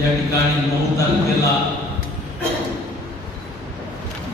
या ठिकाणी नऊ तारखेला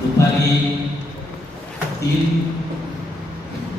दुपारी तीन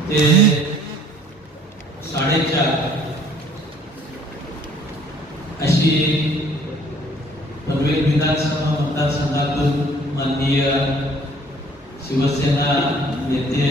ते साडेचार. अशी पनवेल विधानसभा मतदारसंघातून माननीय शिवसेना नेते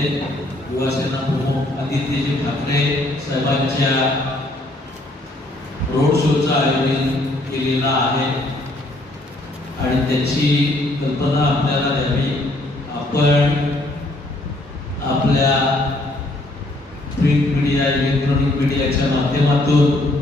युवासेना प्रमुख आदित्यजी ठाकरे साहेबांच्या रोड शोचं आयोजन केलेला आहे. आणि त्याची कल्पना आपल्याला द्यावी. आपण आपल्या प्रिंट मीडिया इलेक्ट्रॉनिक मीडियाच्या माध्यमातून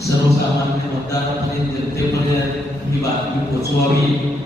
सर्वसामान्य मतदारापर्यंत जनतेपर्यंत ही बातमी पोचवावी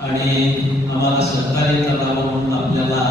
आणि आम्हाला सहकार्य करावं म्हणून आपल्याला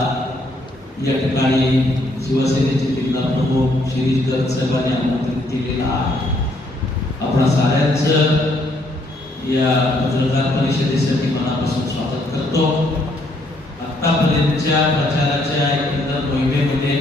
या ठिकाणी शिवसेनेचे जिल्हा प्रमुख शिरीष दत्त साहेबांनी आमंत्रित केलेलं आहे. आपणा साऱ्यांचं या पत्रकार परिषदेसाठी मनापासून स्वागत करतो. आतापर्यंतच्या प्रचाराच्या एकंदर मोहिमेमध्ये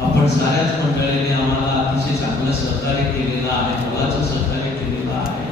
आपण साऱ्याच मंडळीने आम्हाला अतिशय चांगलं सहकार्य केलेलं आहे मुलाचं सहकार्य केलेलं आहे.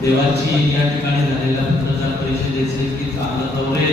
देवाची या ठिकाणी झालेल्या पत्रकार परिषदेचे की चांगलं दौरे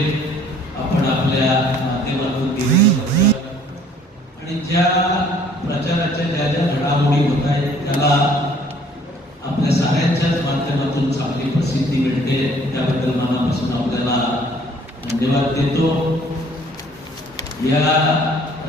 आपण आपल्या माध्यमातून दिलेलं होतं. आणि ज्या प्रचाराच्या ज्या ज्या घडामोडी होत आहेत त्याला आपल्या साऱ्यांच्याच माध्यमातून चांगली प्रसिद्धी मिळते त्याबद्दल मनापासून आपल्याला धन्यवाद देतो या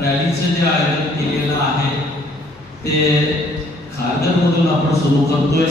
रॅलीचं जे आयोजन केलेलं आहे ते खारघर मधून आपण सुरू करतोय.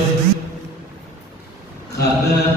खारघर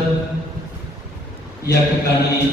या ठिकाणी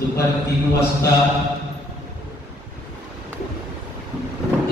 दुपारी तीन वाजता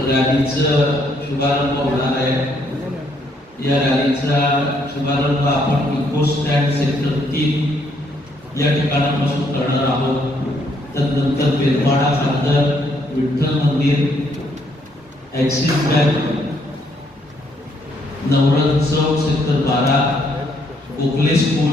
रॅलीचं शुभारंभ होणार आहे. या रॅलीचा शुभारंभ आपण इको स्टँड सेक्टर तीन या ठिकाणापासून करणार आहोत. तदनंतर Belwada Kharghar Vitthal Mandir Axis Bank Navrang Chowk sector बारा गोखले स्कूल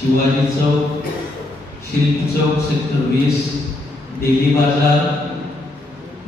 शिवाजी चौक शिल्प चौक सेक्टर वीस डेली बाजार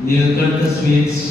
निळकंठ स्वीट्स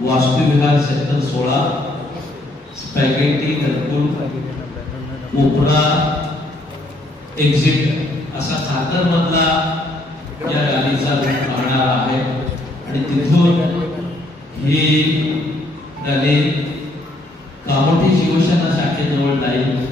वास्तुविहार सेक्टर सोळा स्पॅगेटी घरकुल उपरा एक्झिट असा खातर मधला या रॅलीचा राहणार आहे. आणि तिथून ही रॅली कामोठी शिवसेना शाखेजवळ जाईल.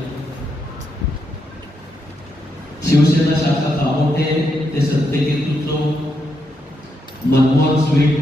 शिवसेना शाखा कामोठे ते Satyaketu Chowk Manmohan sweet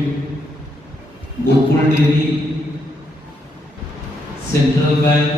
Gokul dairy central bank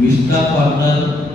Vista corner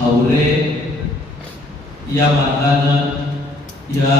Haware या मार्गानं या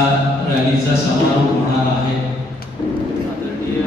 रॅलीचा समारोप होणार आहे. आदरणीय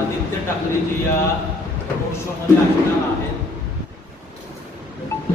आदित्य ठाकरेजी या रोड शो मध्ये असणार आहेत.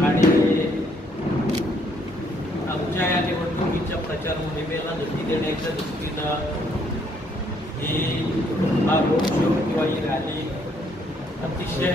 आणि आमच्या या निवडणुकीच्या प्रचार मोहिमेला गती देण्याच्या दृष्टीनं ही हा रोड शो किंवा ही रॅली अतिशय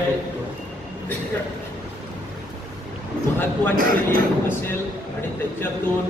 महत्वाची असेल आणि त्याच्यातून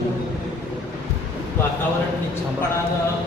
वातावरण निश्चितपणानं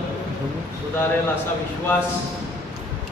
सुधारेल असा विश्वास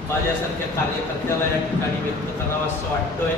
माझ्यासारख्या कार्यकर्त्याला या ठिकाणी व्यक्त करावा असं वाटतोय.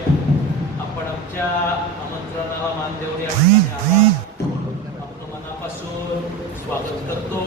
आपण आमच्या आमंत्रणाला मान देऊन या ठिकाणी आपलं मनापासून स्वागत करतो.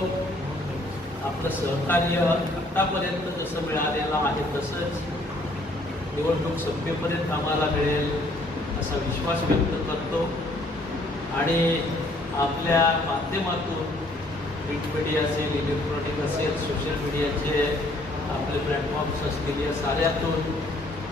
आपलं सहकार्य आतापर्यंत जसं मिळालं निवडणूक संपेपर्यंत आम्हाला मिळेल असा विश्वास व्यक्त करतो. आणि आपल्या माध्यमातून प्रिंट मीडिया असेल इलेक्ट्रॉनिक असेल सोशल मीडियाचे आपले प्लॅटफॉर्म्स असतील या साऱ्यातून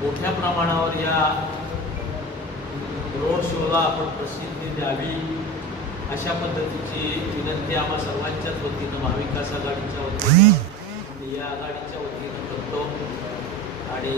मोठ्या प्रमाणावर या रोड शोला आपण प्रसिद्धी द्यावी अशा पद्धतीची विनंती आम्हा सर्वांच्याच वतीनं महाविकास आघाडीच्या वतीनं आणि या आघाडीच्या वतीनं करतो. आणि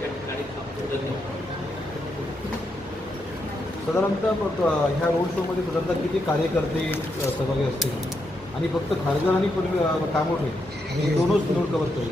या ठिकाणी थांबतो धन्यवाद साधारणतः ह्या रोड शोमध्ये साधारणतः किती कार्यकर्ते सहभागी असतील? आणि फक्त खारघर आणि कामोठे आणि दोनच रोड कव्हर करेल.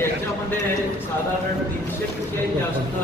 याच्यामध्ये साधारण तीनशेपेक्षाही जास्त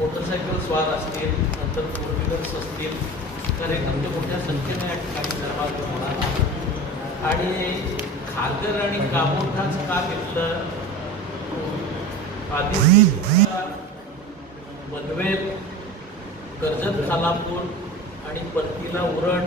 मोटरसायकल स्वार असतील नंतर फोर व्हीलर्स असतील. तर एक आमच्या मोठ्या संख्येने या ठिकाणी सहभाग होणार आणि खारघर आणि कामोठाच का घेतलं आधी पनवेल कर्जत खालापूर आणि परतीला उरण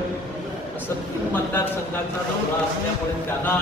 असं तीन मतदारसंघाचा दौरा असल्यामुळे त्यांना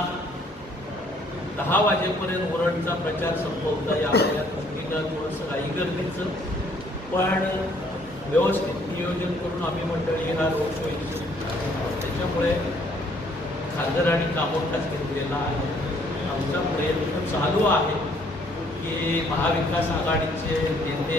दहा वाजेपर्यंत उरणचा प्रचार संपवता यावा या दृष्टीनं थोडंसं काही गरजेचं. पण व्यवस्थित नियोजन करून आम्ही मंडळी हा रोड शो त्याच्यामुळे खाजर आणि कामोठाच घेतलेला आहे आमचा प्रयत्न चालू आहे. की महाविकास आघाडीचे नेते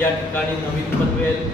या ठिकाणी नवीन पनवेल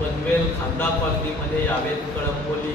पनवेल खांदा कॉलनीमध्ये यावेत Kalamboli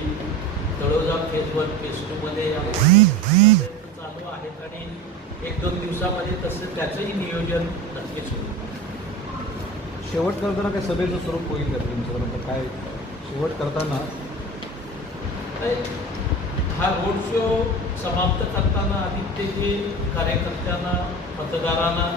Taloja phase one phase टूमध्ये चालू आहेत आणि एक दोन दिवसामध्ये तसं त्याचंही नियोजन नक्कीच होईल. शेवट करताना काय सभेचं स्वरूप होईल का तुमचं काय शेवट करताना? हा रोड शो समाप्त करताना आदित्यजी कार्यकर्त्यांना मतदारांना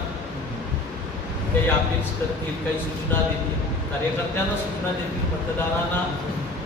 काही अपेक्ष करतील काही सूचना देतील. कार्यकर्त्यांना सूचना देतील मतदारांना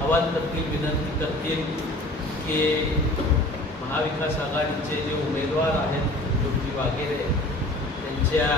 आवाहन करतील विनंती करतील की महाविकास आघाडीचे जे उमेदवार आहेत ज्योती वागेरे त्यांच्या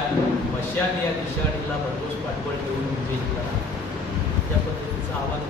मशाल या निशाणीला भरघोस पाठबळ देऊन विजयी करा. त्या पद्धतीचं आवाहन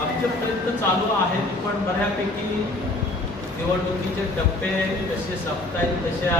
आमचे प्रयत्न चालू आहेत पण बऱ्यापैकी निवडणुकीचे टप्पे जसे संपतायत तशा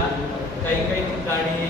काही काही ठिकाणी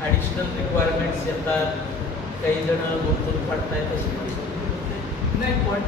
ॲडिशनल रिक्वायरमेंट्स येतात. काही जण गुंतून पडतायत अशी नाही पण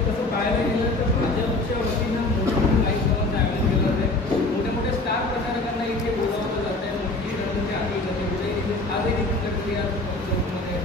कसं पाहायला गेलं तर भाजपच्या वतीनं मोठं लाईव्ह आयोजन केलं जाते मोठ्या मोठ्या स्टार प्रचारकांना इथे बोलावलं जात आहे मोठी रणनीती आखली जाते पुढे इथे आजही ती प्रक्रिया चौकमध्ये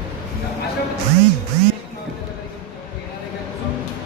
अशा पद्धतीने येणार आहे का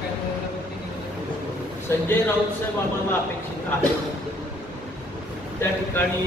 काय तुम्हाला पद्धतीने संजय राऊत साहेब आम्हाला अपेक्षित आहे त्या ठिकाणी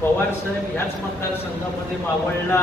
पवार साहेब ह्याच मतदारसंघामध्ये मावळला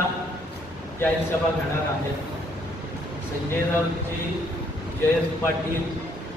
जाहीर सभा घेणार आहेत. संजय राऊतजी जयंत पाटील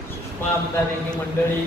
सुषमा आमदारेंनी मंडळी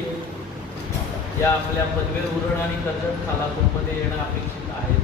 या आपल्या पदवीर उरण आणि कर्जत खालापूरमध्ये येणं अपेक्षित आहे.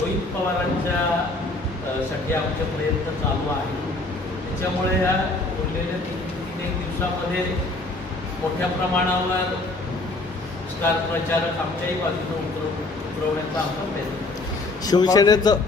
रोहित पवारांच्या साठी आमचे प्रयत्न चालू आहेत. त्याच्यामुळे या उरलेल्या तीन तीन एक दिवसामध्ये मोठ्या प्रमाणावर स्टार प्रचारक आमच्याही बाजूने उतरव उतरवण्याचा आपण प्रयत्न शिवसेनेचं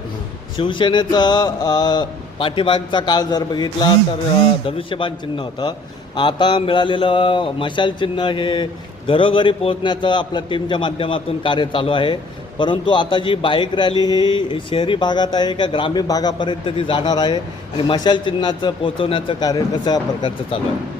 शिवसेनेचं पाठीमागचा काळ जर बघितला तर धनुष्यबाण चिन्ह होतं. आता मिळालेलं मशाल चिन्ह हे घरोघरी पोहोचण्याचं आपल्या टीमच्या माध्यमातून कार्य चालू आहे. परंतु आता जी बाईक रॅली ही शहरी भागात आहे का ग्रामीण भागापर्यंत ती जाणार आहे आणि मशाल चिन्हाचं पोहोचवण्याचं कार्य कशा प्रकारचं चालू आहे?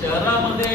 शहरामध्ये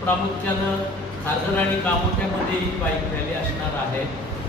प्रामुख्यानं खारघर आणि कामोठ्यामध्ये ही बाईक रॅली असणार आहे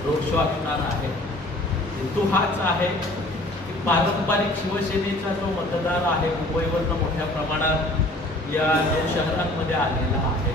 रोड शो असणार आहे. हेतू हाच आहे की पारंपरिक शिवसेनेचा जो मतदार आहे मुंबईवरनं मोठ्या प्रमाणात या दोन शहरांमध्ये आलेला आहे.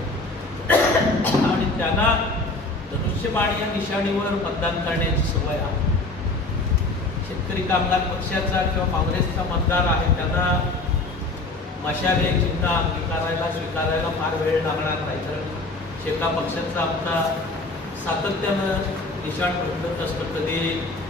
आणि त्यांना धनुष्यबाण या निशाणीवर मतदान करण्याची सवय आहे. शेतकरी कामगार पक्षाचा किंवा काँग्रेसचा मतदार आहे त्यांना मशाले चिन्ह अंगीकारायला स्वीकारायला फार वेळ लागणार नाही कारण शेका पक्षाचा आमचा सातत्यानं निशाण बदलत असतं. कधी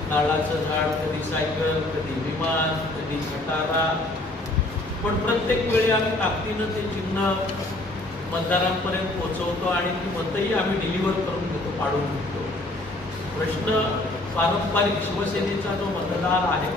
नारळाचं झाड कधी सायकल कधी विमान कधी खटारा. पण प्रत्येक वेळी आम्ही ताकदीनं ते चिन्ह मतदारांपर्यंत पोहोचवतो आणि ती मतही आम्ही डिलिव्हर करून घेतो पाडून घेतो. प्रश्न पारंपरिक शिवसेनेचा जो मतदार आहे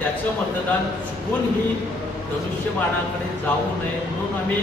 त्याचं मतदान चुकूनही धनुष्यबाणाकडे जाऊ नये म्हणून आम्ही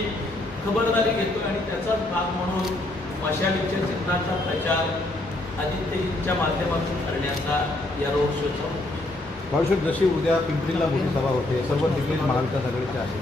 खबरदारी घेतो आणि त्याचाच भाग म्हणून मशालीच्या चिन्हाचा प्रचार आदित्यजींच्या माध्यमातून करण्याचा या रोड शोचा. भविष्यात जशी उद्या पिंपरीला मोठी सभा होते सर्व दिग्गज महाविकास आघाडीचे आहे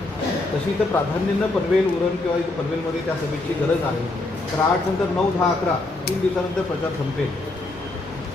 तशी इथं प्राधान्यानं पनवेल उरण किंवा पनवेलमध्ये त्या सभेची गरज आहे. तर आठ नंतर नऊ दहा अकरा तीन दिवसानंतर प्रचार संपेल.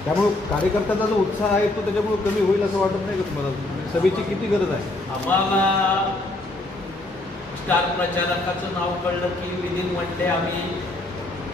त्यामुळं कार्यकर्त्यांचा जो उत्साह आहे तो त्याच्यामुळे कमी होईल असं वाटत नाही का तुम्हाला? सभेची किती गरज आहे? आम्हाला स्टार प्रचारकाचं नाव कळलं की विदिन वन डे आम्ही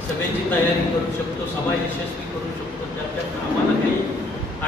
सभेची तयारी करू शकतो सभा यशस्वी करू शकतो. त्याच्यात आम्हाला काही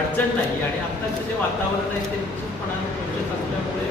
अडचण नाही आणि आत्ताचं जे वातावरण आहे ते निश्चितपणाने पोषक असल्यामुळे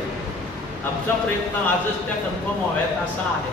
आमचा प्रयत्न आजच त्या कन्फर्म व्हाव्यात असा आहे.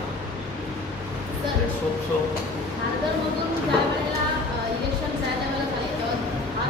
सर सोप सोप खारघरमधून ज्या वेळेला इलेक्शन ज्या वेळेला झाले तेव्हा फार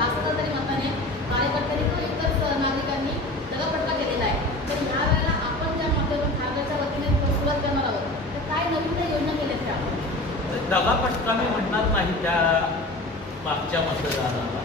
रास्त मतदाराला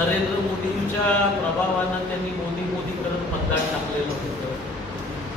नरेंद्र मोदींच्या प्रभावानं त्यांनी मोदी मोदी करत मतदान टाकलेलं होतं.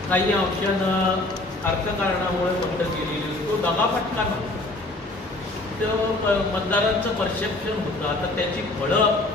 काही अंशानं अर्थकारणामुळे बंद केलेली तो दगाफटका नव्हता. तो प- मतदारांचं परसेप्शन होतं. आता त्याची फळं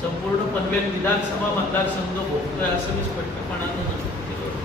संपूर्ण पनवेल विधानसभा मतदारसंघ भोगतोय असं मी स्पष्टपणानं नमूद केलं.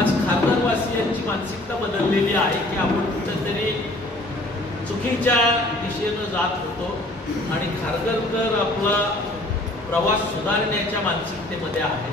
आज खासदारवासियांची मानसिकता बदललेली आहे की आपण कुठंतरी चुकीच्या दिशेनं जात होतो आणि खारगरकर आपला प्रवास सुधारण्याच्या मानसिकतेमध्ये आहे.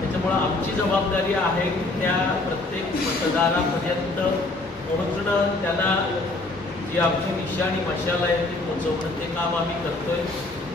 त्याच्यामुळं आमची जबाबदारी आहे की त्या प्रत्येक मतदारापर्यंत पोहोचणं त्याला जी आमची दिशा आणि मशाला आहे ती पोचवणं ते काम आम्ही करतोय.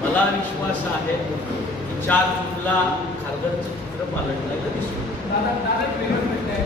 मला विश्वास आहे की चार जूनला खारघरचं चित्र पालटलेलं दिसतो. त्यावेळेला महाविकास एक वेगळा प्रश्न आहे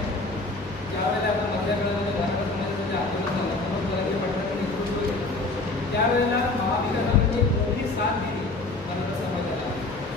ज्यावेळेला आता मध्य काळामध्ये मराठा समाजाचं जे आंदोलन झालं मनोज जरांगे पाटलांनी नेतृत्व केलं त्यावेळेला महाविकासाने मोठी साथ दिली मराठा समाजाला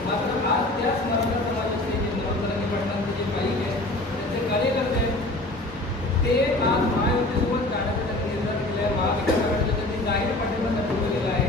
मात्र आज त्याच मराठा समाजाचे जे मनोज जरांगे पाटलांचे जे पाईक आहे त्यांचे कार्यकर्ते ते आज महायुतीसोबत जाण्याचा त्यांनी निर्धार केला आहे महाविकास आघाडीला त्यांनी जाहीर पाठिंबा दर्शवलेला आहे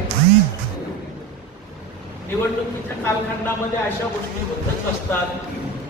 निवडणुकीच्या कालखंडामध्ये अशा गोष्टी होतच असतात.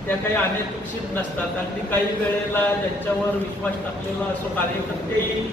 त्या काही अनपेक्षित नसतात. अगदी काही वेळेला ज्यांच्यावर विश्वास टाकलेला असो कार्यकर्तेही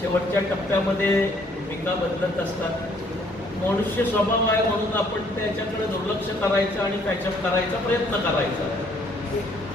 शेवटच्या टप्प्यामध्ये भूमिका बदलत असतात. मनुष्य स्वभाव आहे म्हणून आपण त्याच्याकडे दुर्लक्ष करायचं आणि त्याच्या करायचा प्रयत्न करायचा.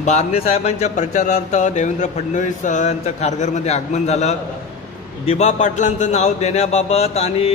बारणे साहेबांच्या प्रचारार्थ देवेंद्र फडणवीस यांचं खारघरमध्ये आगमन झालं. दिबा पाटलांचं नाव देण्याबाबत आणि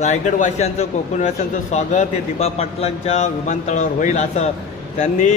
रायगडवासियांचं कोकणवासियांचं स्वागत हे दिबा पाटलांच्या विमानतळावर होईल असं त्यांनी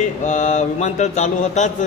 विमानतळ चालू होताच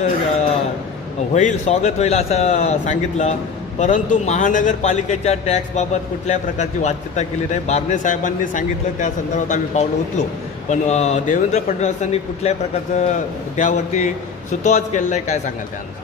होईल स्वागत होईल असं सांगितलं. परंतु महानगरपालिकेच्या टॅक्सबाबत कुठल्या प्रकारची वाच्यता केली नाही. बारणे साहेबांनी सांगितलं त्या संदर्भात आम्ही पावलं उचलो. पण देवेंद्र फडणवीसांनी कुठल्याही प्रकारचं त्यावरती सुतोवाच केलेला आहे काय सांगाल त्यांना?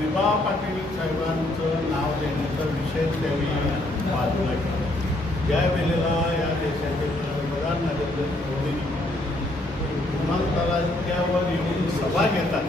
विभा पाटील साहेबांचं नाव देण्याचा विषय त्यावेळी वाढला ज्या वेळेला या देशाचे पंतप्रधान नरेंद्र मोदी विमानतळाच्यावर येऊन सभा घेतात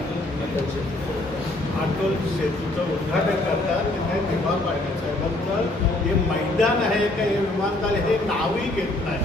अटल सेतूचं उद्घाटन करतात तिथे दिबा पाटील साहेबांचं हे मैदान आहे का हे विमानतळ हे नावही घेत नाही.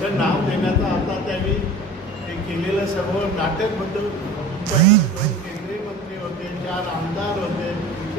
तर नाव देण्याचा आता त्यांनी ते केलेलं सर्व नाटकबद्दल केंद्रीय मंत्री होते चार आमदार होते.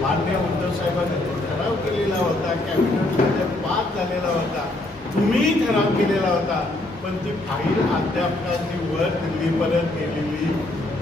मान्य उद्धव साहेबांनी तो ठराव केलेला होता कॅबिनेटमध्ये पास झालेला होता. तुम्हीही ठराव केलेला होता. पण ती फाईल अद्याप ती वर दिल्लीपर्यंत गेलेली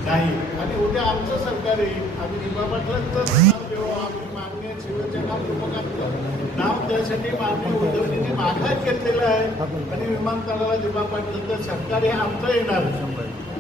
नाही. आणि उद्या आमचं सरकार येईल. आम्ही दिबा तर नाव देऊ. आम्ही मान्य शिवसेना प्रमुखांचं नाव त्यासाठी मान्य उद्धवजींनी म्हणजे माघार घेतलेलं आहे. आणि विमानतळाला दिबा पाटलांचं सरकार हे आमचं येणार.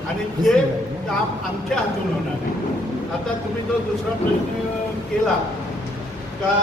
आणि ते काम आमच्या हातून होणार आहे. आता तुम्ही जो दुसरा प्रश्न केला का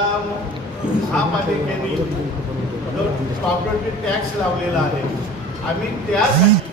महापालिकेने जो प्रॉपर्टी टॅक्स लावलेला आहे आम्ही त्यासाठी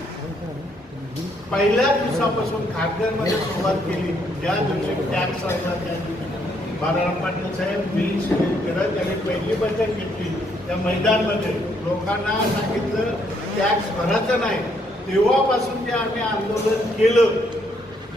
पहिल्या दिवसापासून खारघरमध्ये सुरुवात केली. ज्या दिवशी टॅक्स लागला त्या दिवशी. बाळाराम पाटील साहेब मी सुनील केलं त्यांनी पहिली बैठक घेतली. त्या मैदानमध्ये लोकांना सांगितलं टॅक्स भरायचं नाही. तेव्हापासून जे आम्ही आंदोलन केलं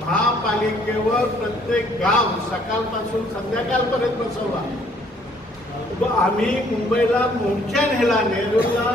महापालिकेवर प्रत्येक गाव सकाळपासून संध्याकाळपर्यंत बसवला. आम्ही मुंबईला मोर्चा नेला नेहरूला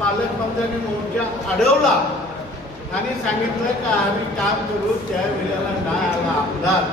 पालकमंत्र्यांनी मोर्चा अडवला. आणि सांगितलं का आम्ही काम करू त्या वेळेला ना आला आमदार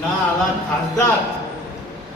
ना आला खासदार.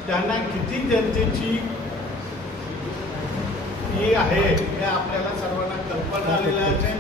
त्यांना किती जनतेची ही आहे हे आपल्याला सर्वांना कल्पना आलेलं आहे.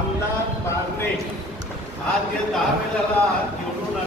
आमदार बारणे आज जे दहा वेळेला